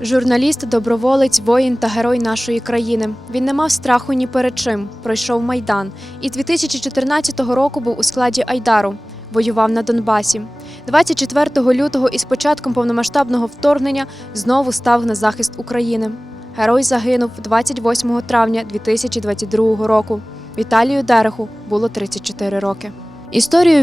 Журналіст, доброволець, воїн та герой нашої країни. Він не мав страху ні перед чим. Пройшов майдан і 2014 року був у складі Айдару. Воював на Донбасі. 24 лютого із початком повномасштабного вторгнення знову став на захист України. Герой загинув 28 травня 2022 року. Віталію Дереху було 34 роки. Історію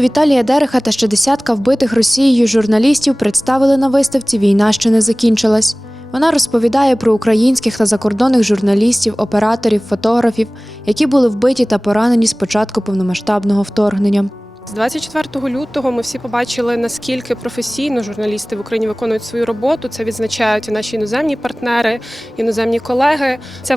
Віталія Дереха та ще десятка вбитих Росією журналістів представили на виставці Війна ще не закінчилась. Вона розповідає про українських та закордонних журналістів, операторів, фотографів, які були вбиті та поранені з початку повномасштабного вторгнення. З 24 лютого ми всі побачили, наскільки професійно журналісти в Україні виконують свою роботу. Це відзначають і наші іноземні партнери, іноземні колеги. Ця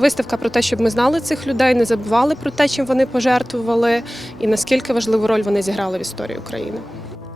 виставка про те, щоб ми знали цих людей, не забували про те, чим вони пожертвували, і наскільки важливу роль вони зіграли в історії України.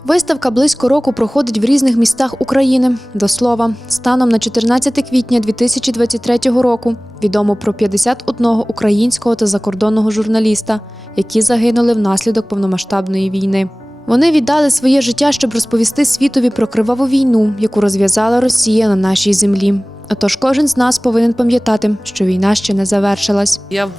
Виставка близько року проходить в різних містах України. До слова, станом на 14 квітня 2023 року відомо про 51 українського та закордонного журналіста, які загинули внаслідок повномасштабної війни. Вони віддали своє життя, щоб розповісти світові про криваву війну, яку розв'язала Росія на нашій землі. Отож, кожен з нас повинен пам'ятати, що війна ще не завершилась. Я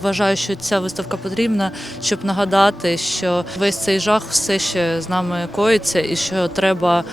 вважаю, що ця виставка потрібна, щоб нагадати, що весь цей жах все ще з нами коїться, і що треба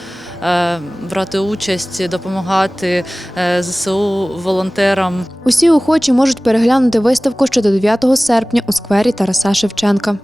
е, брати участь, допомагати е, ЗСУ волонтерам. Усі охочі можуть переглянути виставку ще до 9 серпня у сквері Тараса Шевченка.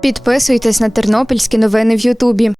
Підписуйтесь на тернопільські новини в Ютубі.